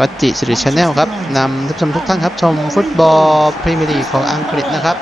วัจิสิริชาแนลครับนำท่านผู้ชมทุกท่านครับชมฟุตบอลพรีเมียร์ลีกของอังกฤษนะครับ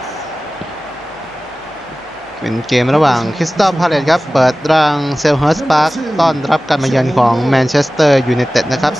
เป็นเกมระหว่างคริสตัลพาเลตครับ เปิดรังเซลเฮิร์สปาร์คต้อนรับการมาเยือนของแมนเชสเตอร์ยูไนเต็ดนะครับ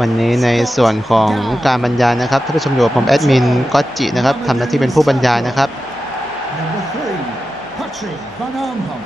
วันนี้ในส่วนของการบรรยายนะครับท่านผู้ชมอยู่กับผมแอดมินก็จินะครับทำหน้าที่เป็นผู้บรรยายนะครับ Number three, Patrick Van Arnhem.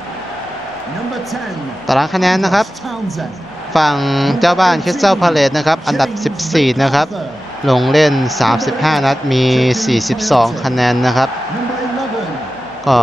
Number 10, ตารางคะแนนนะครับ Josh Townsend. ฝั่งเจ้าบ้านคริสตัลพาเลตนะครับ อันดับ 14 นะครับ ลงเล่น 35 นัด มี 42 คะแนนนะครับ ก็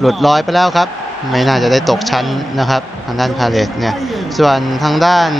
หลุดร้อยไปแล้วครับ ไม่น่าจะได้ตกชั้นนะครับทางด้านพาเลตเนี่ย ส่วนทางด้าน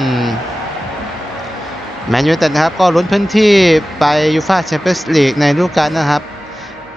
แมนยูเต็ดนะครับ ก็ลุ้นพื้นที่ไปยูฟาแชมเปี้ยนส์ลีกในฤดูกาลนะครับ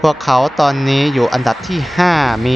พวกเขาตอนนี้อยู่อันดับที่ 5 มี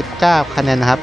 59 คะแนนนะครับ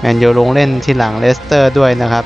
แมนยูลงเล่นที่หลังเลสเตอร์ด้วยนะครับ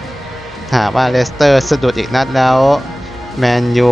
หากว่าเลสเตอร์สะดุดอีกนัดแล้วแมนยู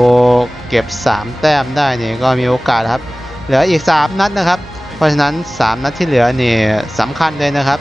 เก็บ 3 แต้มได้เนี่ยก็มีโอกาสครับ เหลืออีก 3 นัดนะครับ เพราะฉะนั้น 3 นัดที่เหลือนี่สำคัญเลยนะครับ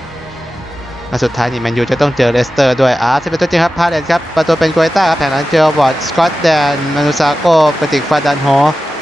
นัดสุดท้ายนี่แมนยูจะต้องเจอเลสเตอร์ด้วยอาร์จะเป็นตัวจริงครับพาเลตครับ ประตูเป็นโกเอต้าครับแผงหลังเจอบอร์ดสกอตแดนมานุซาโกปติกฟาดันฮ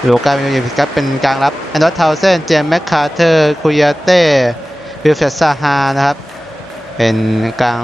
หรือการเป็นยูนิครับเป็นกลางรับแอนดอร์ทาวเซนเจมส์แมคคาร์เตอร์คุยาเต้วิลเฟสซาฮานะครับ เป็นกลาง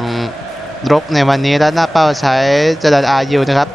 รกในวันนี้และหน้าเป้าใช้จดันอายูนะครับ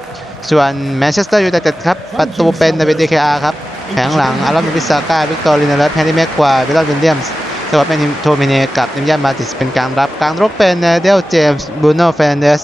ส่วนแมนเชสเตอร์ยูไนเต็ดครับ ประตูเป็นเดวิดดีเคอาร์ครับ แผงหลังอารอนบิซาก้าวิกตอรินาและแพนนี่แม็กควายวิลลอนวิลเลียมส์สวัสดิ์แมนโทมิเนกับนิมยามาติสเป็นกลางรับ กลางรบเป็นเดลเจมส์บูโน่เฟรนเดส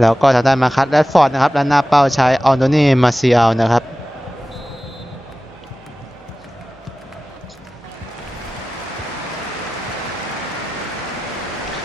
แล้วก็ทางด้านมาคัตแรดฟอร์ดนะครับและหน้าเป้าใช้ออนโดนี่มาซิอัลนะครับ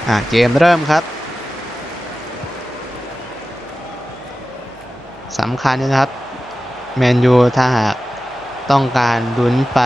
อะเกมเริ่มครับสำคัญนะครับแมนยูถ้าหากต้องการลุ้นไป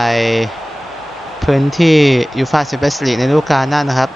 พื้นที่ยูฟาแชมเปี้ยนส์ลีกในฤดูกาลหน้านะครับ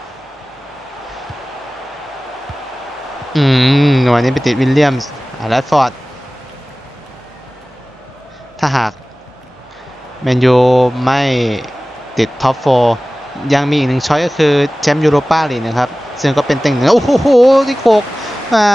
อืมวันนี้ไปติดวิลเลียมส์แรดฟอร์ด ถ้าหากแมนยูไม่ติดท็อปโฟยังมีอีกหนึ่งช้อยก็คือแชมป์ยูโรปาลีกนะครับ ซึ่งก็เป็นเต็งหนึ่งโอ้โหที่โขกมา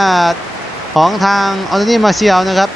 ของทางออตนี่มาเซียลนะครับ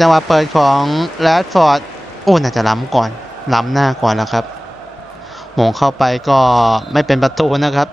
จังหวะเปิดของแรดฟอร์ดโอ้น่าจะล้ำก่อนล้ำหน้าก่อนแล้วครับหมงเข้าไปก็ไม่เป็นประตูนะครับ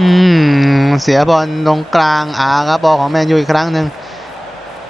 อืม เสียบอลตรงกลางอาครับบอลของแมนยูอีกครั้งหนึ่ง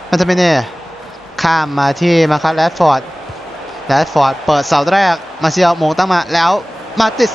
มันจะไม่แน่ยข้ามมาที่มาคัสแรดฟอร์ด แรดฟอร์ดเปิดเสาแรกมาเซียลโมงตั้งมาแล้วมาติส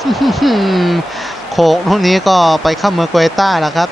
โขกลูกนี้ก็ไปเข้ามือโกเอต้าแล้วครับ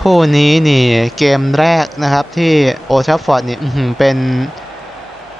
คู่นี้นี่เกมแรกนะครับที่โอทราฟฟอร์ดนี่เป็น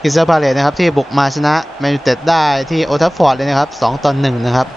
อิสราเอลนะครับที่บุกมาชนะแมนยูเต็ดได้ที่โอทราฟฟอร์ดเลยนะครับ2ต่อ1นะครับ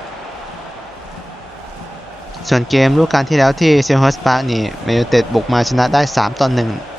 ส่วนเกมฤดูกกาลที่แล้วที่เซลเฮอร์สปาร์กนี่แมนยูเต็ดบุกมาชนะได้3ต่อ1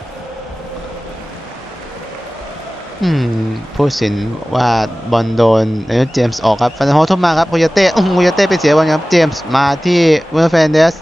อืมผู้สินว่าบอลโดนเดนเจมส์ออกครับฟันโฮทุบมาครับโคยเต้โคยเต้ไปเสียบอลครับเจมส์มาที่เวอร์เฟนเดส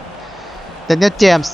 เดนเนลเจมส์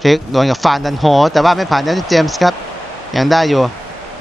พลิกโดนกับฟานดันโฮแต่ว่าไม่ผ่านเดนเนลเจมส์ครับยังได้อยู่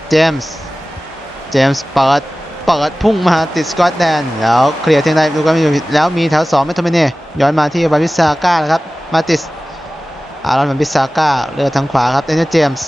เจมส์เจมส์เปิดเปิดพุ่งมาติดสกอตแดนแล้วเคลียร์ทียงได้ดูกันไม่อยู่แล้วมีแถว2ไม่ทำไมเน่ย้อนมาที่วานิสาก้าครับมาติสอารอนวานิสาก้าเลือกทางขวาครับเดนเนลเจมส์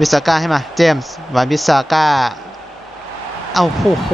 วิสาก้าให้มา เจมส์วานิสาก้า เอาโอ้โห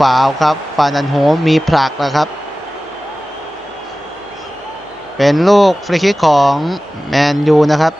ฟาวครับ ฟานันโฮมีผลักแล้วครับ เป็นลูกฟรีคิกของแมนยูนะครับ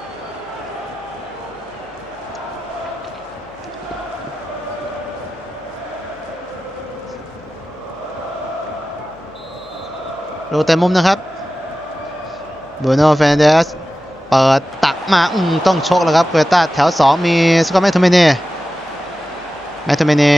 ดูแต่มุมนะครับ บูโน่เฟนเดส เปิด มาอืมต้องชกแล้วครับเกต้าแถว 2 มีสกอตแมทโทเมเน่แมทโทเมเน่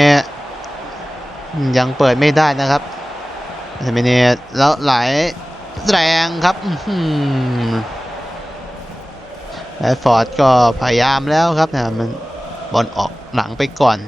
ยังเปิดไม่ได้นะครับแมทโทเมเน่แล้วไหลแรงครับอื้อหือแรดฟอร์ดก็พยายามแล้วครับนะมันบอลออกหลังไปก่อน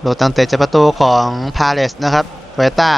โหลดตั้งแต่จากประตูของพาเลสนะครับ เวต้า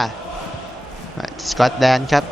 สกอตแดนครับ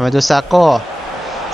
มาดูซาโก้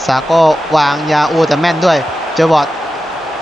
ซาโก้วางยาอูแต่แม่นด้วย เจอวอด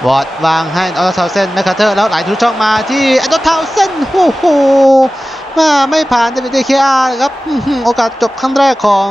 วอดวางให้ออตเทาเซนแมคคาเทอร์แล้วไหลทุกช่องมาที่ออตเทาเซนโอ้โหมาไม่ผ่านเดวิดเคอาร์ครับ โอกาสจบครั้งแรกของ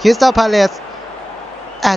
คริสตัลพาเลส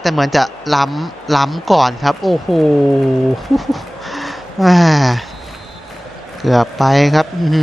แต่เหมือนจะล้ำล้ำก่อนครับ โอ้โหเกือบไปครับอื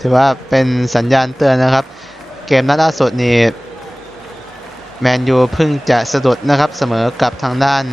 ถือว่าเป็นสัญญาณเตือนนะครับ เกมนัดล่าสุดนี่แมนยูเพิ่งจะสะดุดนะครับเสมอกับทางด้าน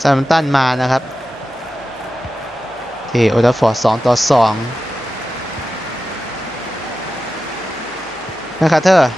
ซามันตันมานะครับ ที่โอเดฟอร์ด2ต่อ2นะครับเธอร์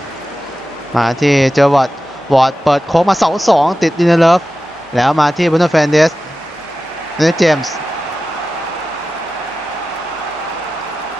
มาที่เจอวอร์ดวอร์ดเปิดโค้งมาเสา2ติดดินเลิฟ แล้วมาที่บุนโนแฟนเดสเนเจมส์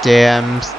เจมส์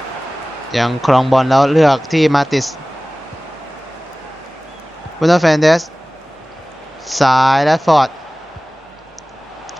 ยังครองบอลแล้วเลือกที่มาติสบุนโนแฟนเดสซ้ายแรดฟอร์ด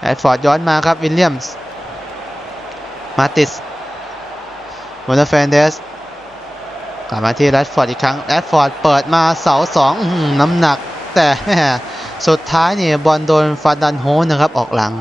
แรดฟอร์ดย้อนมาครับวิลเลียมส์มาติสบุนโนแฟนเดสกลับมาที่แรดฟอร์ดอีกครั้งแรดฟอร์ดเปิดมาเสาสองน้ำหนักแต่สุดท้ายนี่บอลโดนฟาดันโฮนะครับออกหลัง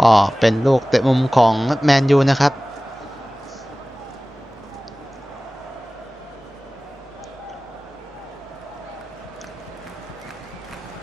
ก็เป็นลูกเตะมุมของแมนยูนะครับ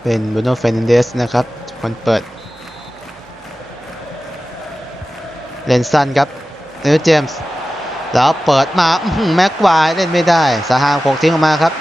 เป็นบูโนเฟนเดสนะครับ คนเปิด เลนสันครับเนอเจมส์ แล้วเปิดมาแม็กควายเล่นไม่ได้ สาหางโขกทิ้งออกมาครับ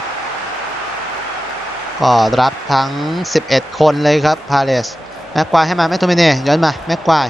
ก็รับทั้ง 11 คนเลยครับ พาเลส แม็กควายให้มาแมทโทเมเน่ย้อนมาแม็กควาย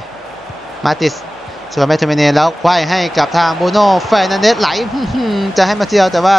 มาติสส่วนแมทโทเมเน่แล้วควายให้กับทางบูโน่เฟรนันเดสไหลจะให้มาเที่ยวแต่ว่า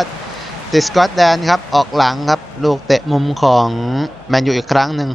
ติสกอตแดนครับออกหลังครับลูกเตะมุมของแมนยูอีกครั้งหนึ่ง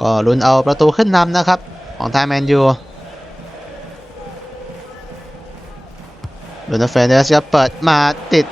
ก็ลุ้นเอาประตูขึ้นนำนะครับ ของทางแมนยู ลูนเฟนเดสครับเปิดมาติด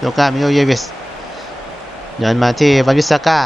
โยกามิโนเยวิสย้อนมาที่วันวิสาก้า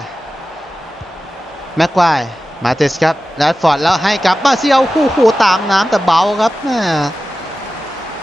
แม็กควายมาติสครับแรดฟอร์ดแล้วให้กับมาเซียวคู่คู่ตามน้ำแต่เบาครับแม่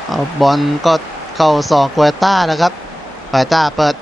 เอาบอลก็เข้าซองกวยต้านะครับกวต้าเปิด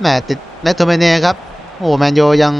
แหมติดแมตโทเมเน่ครับโอ้แมนโยยัง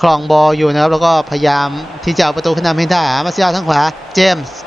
ครองบอลอยู่นะครับ แล้วก็พยายามที่จะเอาประตูขึ้นนำให้ได้มาเซียลทางขวาเจมส์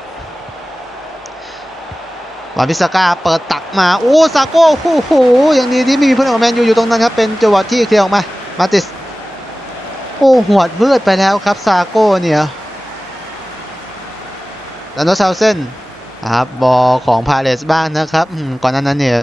วานพิสก้าเปิดตักมาโอ้ซาโก้โอ้โหอย่างดีที่ไม่มีเพื่อนของแมนยูอยู่ตรงนั้นครับเป็นจังหวะที่เคลียร์ออกมามาติสโอ้หวดเวือดไปแล้วครับซาโก้เนี่ยแล้วโนซาวเซนครับบอลของพาเลสบ้างนะครับก่อนนั้นนั้นเนี่ย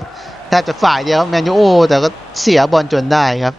แทบจะฝ่ายเดียวแมนยูโอ้แต่ก็เสียบอลจนได้ครับ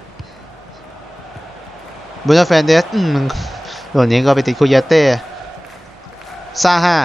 บูโนแฟนเดสอืมส่วนี้ก็ไปติดคูเยเต้ซาฮา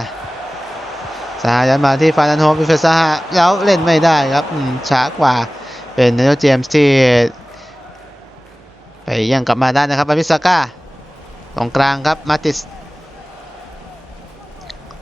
ซาฮายันมาที่ฟานันโฮมเป็นเฟซาฮาแล้วเล่นไม่ได้ครับช้ากว่าเป็นเนโเจมส์ที่ไปยังกลับมาได้นะครับบาบิสก้าตรงกลางครับมาติส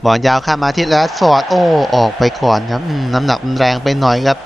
บอลยาวข้ามมาที่แรดฟอร์ดโอ้ออกไปก่อนครับน้ำหนักมันแรงไปหน่อยครับ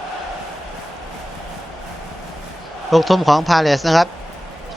ลูกทุ่มของพาเลสนะครับ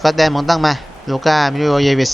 ก็แดนมองตั้งมาลูก้ามิโรเยวิส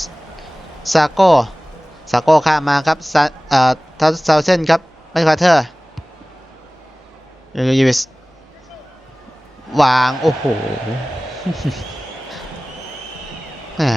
ซาโก้ซาโก้ข้ามมาครับซาเอ่อทัสซาเซนครับ ไม่คาเทอร์มิโรเวิสวาง โอ้โหแหม่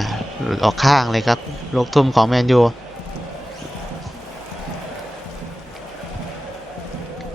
หลุดออกข้างเลยครับ ลูกทุ่มของแมนยู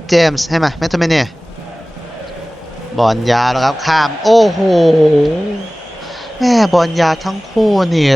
เจมส์ให้มาแมทโทเมเน่บอลยาแล้วครับ ข้าม โอ้โห แม่บอลยาทั้งคู่เนี่ย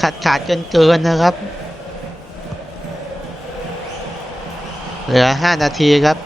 ขาดขาดเกินเกินนะครับ เหลือ 5 นาทีครับ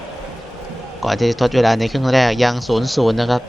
ก่อนที่จะทดเวลาในครึ่งแรกยัง0-0นย์นะครับ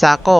ซาโก้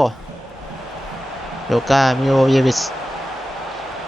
โลกามิโอเยวิส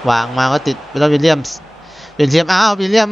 วางมาก็ติดเวลาวิลเลียมส์วิลเลียม อ้าววิลเลียม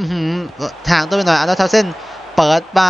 ห่างตัวไปหน่อยอันดับเทาเส้นเปิดมา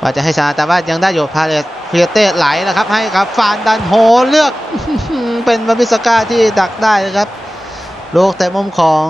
ว่าจะให้ชนะแต่ว่ายังได้อยู่พาเลสเฟียเต้ไหลนะครับ ให้กับฟานดันโฮเลือกเป็นบาบิสกาที่ดักได้นะครับ ลูกแต่มุมของ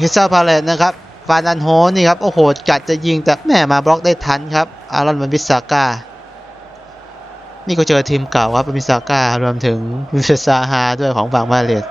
ฮิซาพาเลสนะครับ ฟานันโฮนี่ครับ โอ้โหกัดจะยิงแต่แม่มาบล็อกได้ทันครับ อารอนวันบิสาก้า นี่ก็เจอทีมเก่าครับบิสาก้ารวมถึงมิเซซาฮาด้วยของบางมาเลส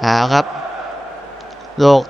เอาครับ โลก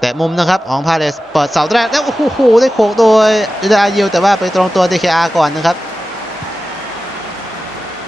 แต่มุมนะครับของพาเลสเปิดเสาแรกแล้วโอ้โหได้โขกโดยเดอายิวแต่ว่าไปตรงตัวเดคอาก่อนนะครับ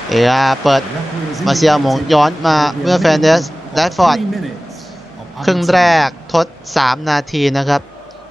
เออเปิดมาเซียหมงย้อนมาเมื่อแฟนเดสแดดฟอร์ดครึ่งแรกทด 3 นาทีนะครับ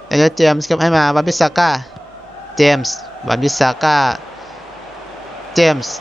เอเจเจมส์ครับให้มาวันพิซาก้าเจมส์วันพิซาก้าเจมส์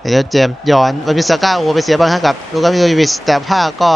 เอเจเจมส์ย้อนวันพิซาก้าโอ้ไปเสียบอลให้กับลูกามิโดวิชแต่ผ้าก็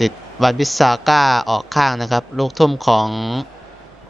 ติดวันพิซาก้าออกข้างนะครับ ลูกทุ่มของ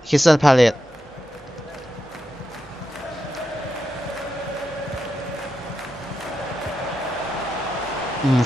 คิสตันพาเลต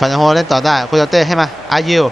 ฟันโฮเล่นต่อได้คุยเต้ให้มาอายิว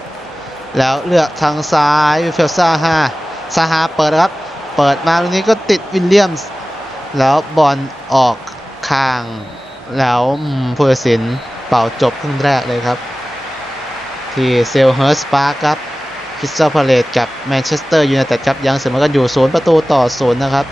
แล้วเลือกทางซ้ายวิเฟลซาฮาซาฮาเปิดนะครับ เปิดมาตรงนี้ก็ติดวิลเลียมส์แล้วบอลออกข้าง แล้วผู้ตัดสินเป่าจบครึ่งแรกเลยครับ ที่เซลเฮิร์สปาร์คครับคริสตัลพาเลตกับแมนเชสเตอร์ยูไนเต็ดครับยังเสมอกันอยู่ศูนย์ประตูต่อศูนย์นะครับ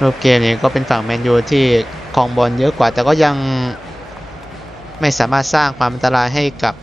รูปเกมนี้ก็เป็นฝั่งแมนยูที่ครองบอลเยอะกว่า แต่ก็ยังไม่สามารถสร้างความอันตรายให้กับ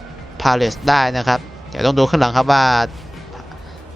พาเลสได้นะครับ เดี๋ยวต้องดูข้างหลังครับว่า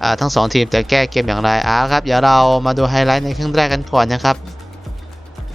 าทั้งสองทีมจะแก้เกมอย่างไรอ่าครับ เดี๋ยวเรามาดูไฮไลท์ในครึ่งแรกกันก่อนนะครับ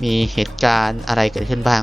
มีเหตุการณ์อะไรเกิดขึ้นบ้าง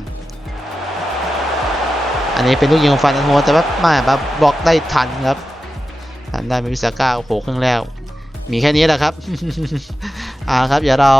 อันนี้เป็นลูกยิงของฟันโฮแต่ว่าไม่มาบล็อกได้ทันครับทันได้เป็นวิสาก้าโอ้โหครึ่งแรกมีแค่นี้แหละครับอ่าครับ เดี๋ยวเรา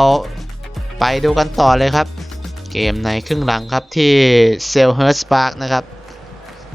ไปดูกันต่อเลยครับ เกมในครึ่งหลังครับที่เซลเฮิร์สปาร์กนะครับ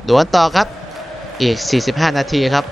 ดวลต่อครับอีก 45 นาทีครับ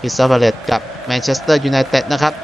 พิซซ่าบาเลตกับแมนเชสเตอร์ยูไนเต็ดนะครับ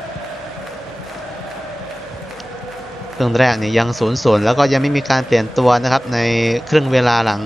ครึ่งแรกเนี่ยยัง0ูนย์แล้วก็ยังไม่มีการเปลี่ยนตัวนะครับในครึ่งเวลาหลัง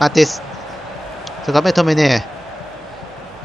มาติสสกอตเมโทเมเน่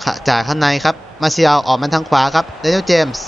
ค่ะจ่ายข้างในครับ มาเซียลออกมาทางขวาครับเดนิเอลเจมส์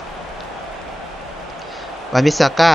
วันวิสาก้า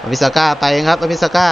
วันวิสาก้าไปครับวันวิสาก้า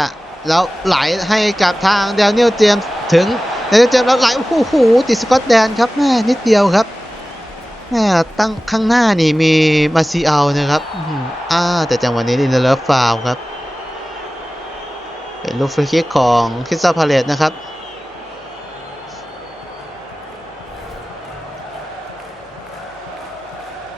แล้วไหลให้กับทางเดนิเอลเจมส์ถึงเดนิเอลเจมส์แล้วไหลโอ้โหติดสกอตแดนครับแม่นิดเดียวครับแม่ตั้งข้างหน้านี่มีมาซีเอานะครับอ้าแต่จังหวะนี้ลินเดเลฟฟาวครับ เป็นลูกฟรีคิกของคริสตัลพาเลตนะครับ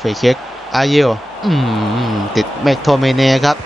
ฟรีเคิกอายิวอืมติดเมกโทเมเน่ครับ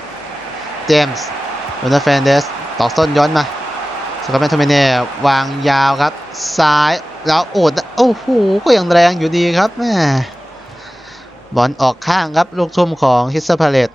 เจมส์ลูนาแฟนเดสต่อส้นย้อนมาสกอตแมนโทเมเน่วางยาวครับ ซ้ายแล้วโอดโอ้โหก็ยังแรงอยู่ดีครับแม่บอลออกข้างครับ ลูกทุ่มของฮิสเซอร์พาเลต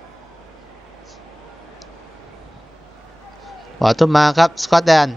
บอลทุ่มมาครับ สกอตแดน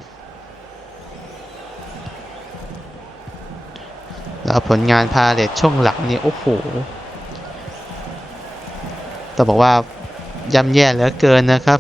แล้วผลงานพาเลตช่วงหลังนี่โอ้โห ต้องบอกว่าย่ำแย่เหลือเกินนะครับ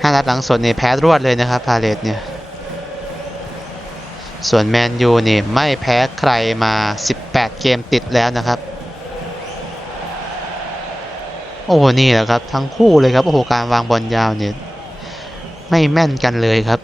ห้านัดหลังสุดเนี่ยแพ้รวดเลยนะครับพาเลตเนี่ย ส่วนแมนยูนี่ไม่แพ้ใครมา 18 เกมติดแล้วนะครับ โอ้โหนี่แหละครับ ทั้งคู่เลยครับ โอ้โหการวางบอลยาวเนี่ย ไม่แม่นกันเลยครับ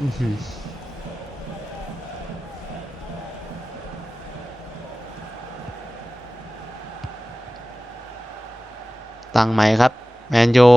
ตั้งใหม่ครับ แมนยู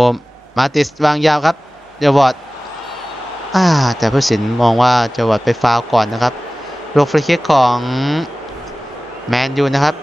มาติสวางยาวครับเจวอร์ดอ่าแต่ผู้สินมองว่าเจวอร์ดไปฟาวก่อนนะครับลูกฟรีคิกของแมนยูนะครับ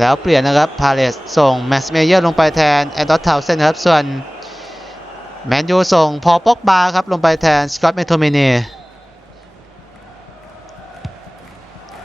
แล้วเปลี่ยนนะครับ พาเลสส่งแมสเมเยอร์ลงไปแทนแอนดอร์ทาเซนครับ ส่วนแมนยูส่งพอปอกบาครับ ลงไปแทนสกอตเมโทเมเน่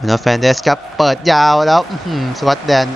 โนแฟนเดสครับ เปิดยาวแล้วสวัตแดน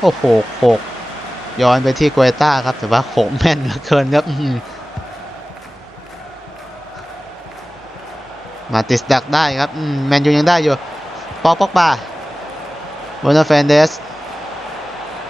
โอ้โหโขก ย้อนไปที่ก u เต้าครับ แต่ว่าโขงแม่นเหลือเกินครับมาติสดักได้ครับแมนยูยังได้อยู่ ปอกปอกบาโบโนแฟนเดส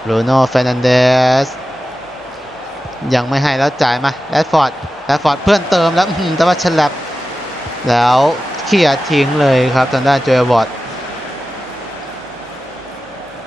โรโนแฟนเดสยังไม่ให้แล้วจ่ายมาแรดฟอร์ดแรดฟอร์ดเพื่อนเติมแล้วแต่ว่าฉลับ แล้วเคลียทิ้งเลยครับทางด้านโจอวอร์ด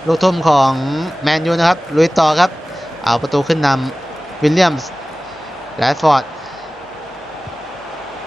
ลูกทุ่มของแมนยูนะครับ ลุยต่อครับ เอาประตูขึ้นนำวิลเลียมส์แรดฟอร์ด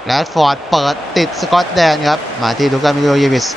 แรดฟอร์ดเปิดติดสกอตแดนครับ มาที่ลูกามิโลเยวิส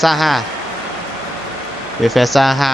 ซาฮาวิเฟซาฮา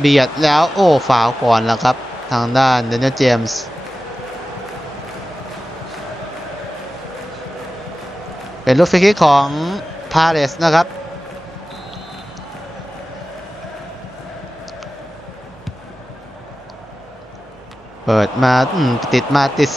เบียดแล้วโอ้ฝาวก่อนแล้วครับ ทางด้านเดนเนลเจมส์เป็นลูกฟรีคิกของพาเลสนะครับ เปิดมาติดมาติส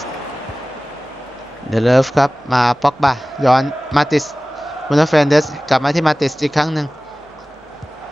เดลฟครับ มาป็อกบาย้อนมาติสมุนเฟนเดสกลับมาที่มาติสอีกครั้งหนึ่ง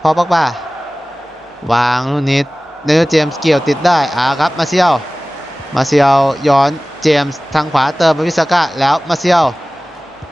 พอป็อกบาวางลูกนี้เดนเจมส์เกี่ยวติดได้อ่าครับมาเซียวมาเซียวย้อนเจมส์ทางขวาเติมมาวิสก้าแล้วมาเซียว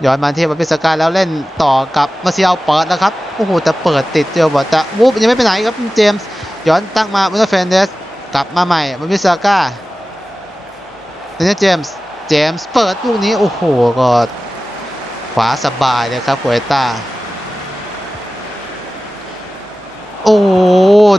ย้อนมาที่บาพิสก้าแล้วเล่นต่อกับมาเซียวเปิดนะครับโอ้โหแต่เปิดติดเจอบอลแต่วูบยังไม่ไปไหนครับเจมส์ย้อนตั้งมามุนเฟนเดส กลับมาใหม่มาวิสาก้าเดนเจมส์เจมส์เปิดลูกนี้ โอ้โห ก็ขวาสบายเลยครับโคเอต้า โอ้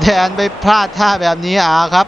แทนไปพลาดท่าแบบนี้อะครับ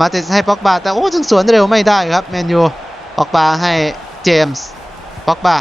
มาติดให้ปอกบาแต่โอ้จึงสวนเร็วไม่ได้ครับแมนยูปอกบาให้เจมส์ปอกบา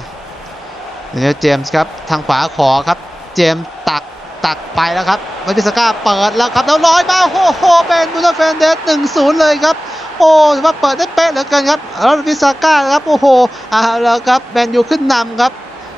เดนเจมส์ครับทางขวาขอครับ เจมส์ตัก ตักไปแล้วครับมาพิสก้าเปิดแล้วครับแล้วลอยมาโอ้โหเป็นบุนเฟนเดสหนึ่งศูนย์เลยครับ โอ้ถือว่าเปิดได้เป๊ะเหลือเกินครับแล้วพิสก้าครับโอ้โหอ่าแล้วครับแมนยูขึ้นนำครับ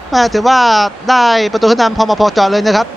แม่ถือว่าได้ประตูขึ้นนำพอมาพอจอดเลยนะครับ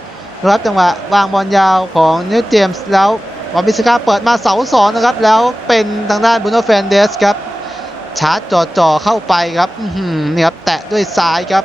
รับจังหวะวางบอลยาวของนิวเจมส์แล้วบอลพิสก้าเปิดมาเสาสองนะครับ แล้วเป็นทางด้านบุนเฟนเดสครับชาร์จจ่อๆเข้าไปครับนี่ครับแตะด้วยซ้ายครับ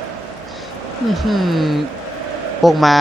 พวกมา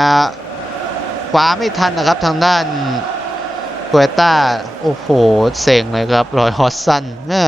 ขวาไม่ทันนะครับทางด้านโกเอต้า โอ้โห เซ็งเลยครับรอยฮอสซันแม่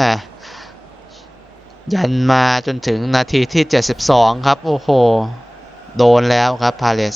ยันมาจนถึงนาทีที่ 72 ครับ โอ้โห โดนแล้วครับ พาเลส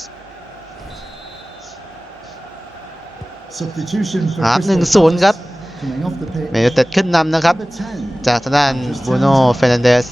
Substitution for ครับ Crystal 1-0ครับ Coming off the pitch. เมยูเต็ดขึ้นนำนะครับ Number 10. จากทางด้านบูโน่เฟรนันเดส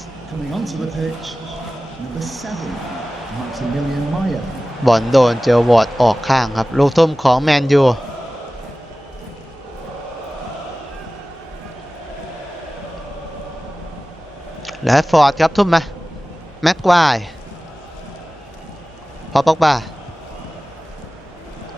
บอลโดนเจอวอร์ดออกข้างครับ ลูกทุ่มของแมนยูและฟอร์ดครับทุ่มมาแม็กควายพอปอกบา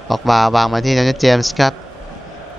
ปอกบาวางมาที่นันเจมส์ครับ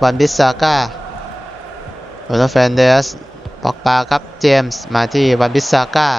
วันบิสซาก้าโรนัลแฟนเดสปอกบาครับเจมส์มาที่วันบิสซาก้า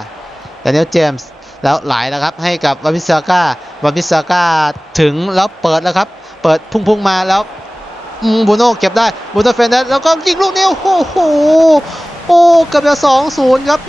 แดเนียลเจมส์ แล้วไหลแล้วครับให้กับวันบิสซาก้าวันบิสซาก้าถึงแล้วเปิดแล้วครับ เปิดพุ่งๆมาแล้วบูโน่เก็บได้บูโน่แฟนเดสแล้วก็ยิงลูกนี้โอ้โหโอ้เกือบจะสองศูนย์ครับ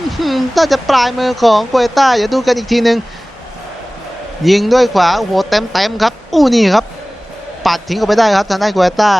น่าจะปลายมือของโกเอต้าอย่าดูกันอีกทีหนึ่งยิงด้วยขวาโอ้โหเต็มเต็มครับอู้นี่ครับ ปัดทิ้งออกไปได้ครับทางด้านโกเอต้า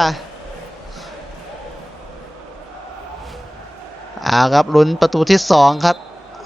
อ่าครับลุ้นประตูที่2ครับ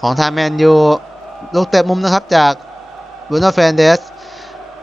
ของทางแมนยู ลูกเตะมุมนะครับจากบูโน่เฟนเดส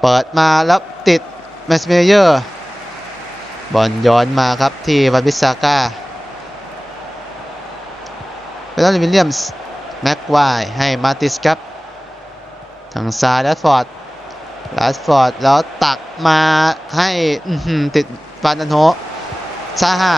เปิดมาแล้วติดแมสเมเยอร์บอลย้อนมาครับที่วันบิสซาก้าเบลลวิลเลียมส์แม็กวายให้มาติสครับ ทางซ้ายแรดฟอร์ดแรดฟอร์ดแล้วตักมาให้ติดฟานดันโฮซาฮา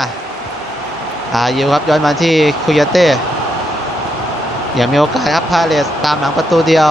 อายิวครับย้อนมาที่คุยเต้ อย่ามีโอกาสครับพาเลสตามหลังประตูเดียว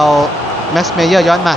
แม็กซ์เมเยอร์ย้อนมา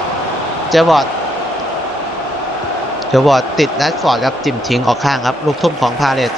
เจวอร์ดเจวอร์ดติดแรดฟอร์ดครับจิ้มทิ้งออกข้างครับ ลูกทุ่มของพาเลส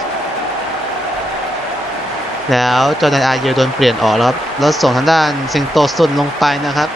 แล้วจอร์แดนอาเยโดนเปลี่ยนออกแล้วครับแล้วส่งทางด้านสิงโตซุนลงไปนะครับ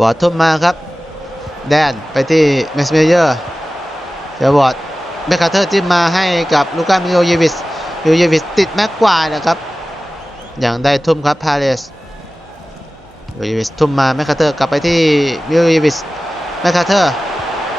วอร์ดทุ่มมาครับ แดนไปที่เมสเมเยอร์เจวอร์ด เบคาเทอร์จิ้มมาให้กับลูก้ามิโยเยวิสมิโยเยวิสติดแม็กควายนะครับ อย่างได้ทุ่มครับพาเลสมิโยเยวิสทุ่มมาแมคคาเทอร์กลับไปที่มิโยเยวิสแมคคาเทอร์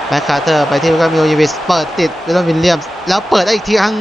แมคคาเทอร์ไปที่ลูก้ามิโอเยวิสเปิดติดเวลวินเลียมแล้วเปิดได้อีกทีครั้ง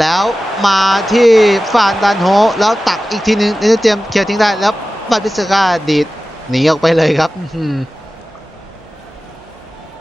แล้วมาที่ฟานดันโฮแล้วตักอีกทีหนึงในเจมเคลียร์ทิ้งได้แล้วบัตบิสกาดีดหนีออกไปเลยครับ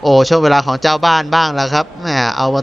โอ้ช่วงเวลาของเจ้าบ้านบ้างแล้วครับแหมเอามา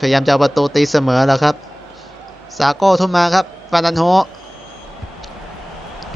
พยายามจะเอาประตูตีเสมอแล้วครับ ซาโก้ทุ่มมาครับฟานันโฮ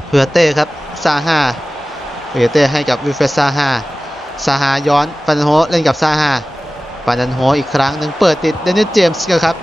เพื่อเต้ครับซาฮาเพื่อเต้ให้กับวิเฟซาฮาซาฮาย้อนฟันโฮเล่นกับซาฮาปานันโฮอีกครั้งหนึ่งเปิดติดเดนิสเจมส์ครับ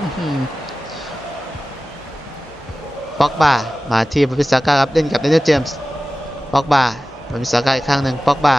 ป็อกบามาที่บาบิสาก้าครับเล่นกับเดนิสเจมส์ป็อกบาบาบิสาก้าอีกครั้งหนึ่งป็อกบา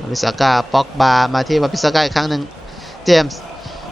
บาบิสาก้าป็อกบามาที่บาบิสาก้าอีกครั้งหนึ่งเจมส์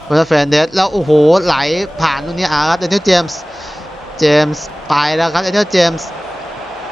บนเฟรนเดสแล้วโอ้โหไหลผ่านตรงนี้อะครับเดนิสเจมส์เจมส์ไปแล้วครับเดนิสเจมส์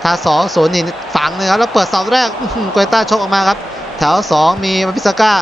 ถ้าสองศูนย์นี่ฝังเลยครับแล้วเปิดเสาแรกกเอต้าชกออกมาครับ แถว2มีมาพิซาก้า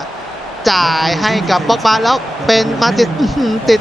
จ่ายให้กับบ็อกบาแล้วเป็นมาติดติด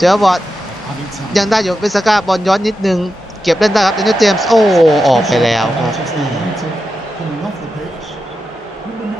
เจอบอดยังได้อยู่พิซาก้าบอลย้อนนิดนึงเก็บเล่นได้ครับเดนิสเจมส์โอ้ออกไปแล้วครับ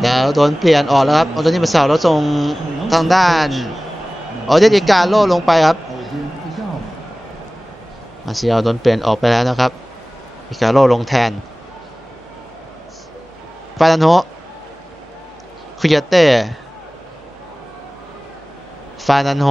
แล้วโดนเปลี่ยนออกแล้วครับเอาตัวนี้มาเสาแล้วส่งทางด้าน ออเดติกาโลลงไปครับมาเซียโดนเปลี่ยนออกไปแล้วนะครับอิกาโลลงแทนฟาดันโฮคุยเต้ฟาดันโฮ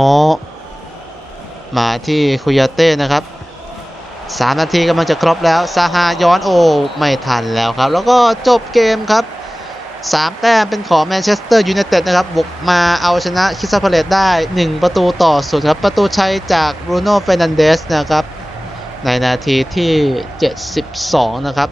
มาที่คุยเต้นะครับ3นาทีกำลังจะครบแล้วซาฮาย้อนโอไม่ทันแล้วครับ แล้วก็จบเกมครับ 3 แต้มเป็นของแมนเชสเตอร์ยูไนเต็ดนะครับบุกมาเอาชนะคิสซาพาเลตได้ 1 ประตูต่อศูนย์ครับ ประตูชัยจากบรูโน่เฟรนันเดสนะครับ ในนาทีที่ 72 นะครับ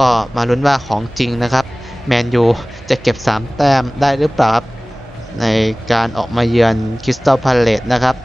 ก็มาลุ้นว่าของจริงนะครับ แมนยูจะเก็บ 3 แต้มได้หรือเปล่าครับ ในการออกมาเยือนคริสตัลพาเลตนะครับ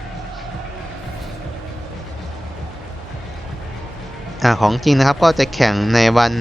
อของจริงนะครับก็จะแข่งในวัน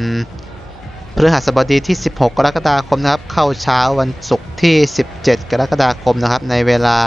พฤหัสบดีที่ 16 กรกฎาคมนะครับ เข้าเช้าวันศุกร์ที่ 17 กรกฎาคมนะครับ ในเวลา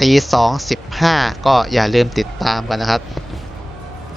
ตี2.15ก็อย่าลืมติดตามกันนะครับ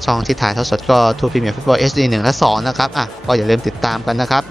ช่องที่ถ่ายทอดสดก็ทูพีเมียฟุตบอล HD 1 และ2นะครับอะก็อย่าลืมติดตามกันนะครับ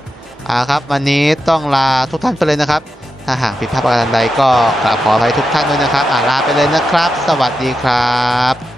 อ่าครับ วันนี้ต้องลาทุกท่านไปเลยนะครับ ถ้าหากผิดพลาดประการใดก็กราบขออภัยทุกท่านด้วยนะครับอ่าลาไปเลยนะครับ สวัสดีครับ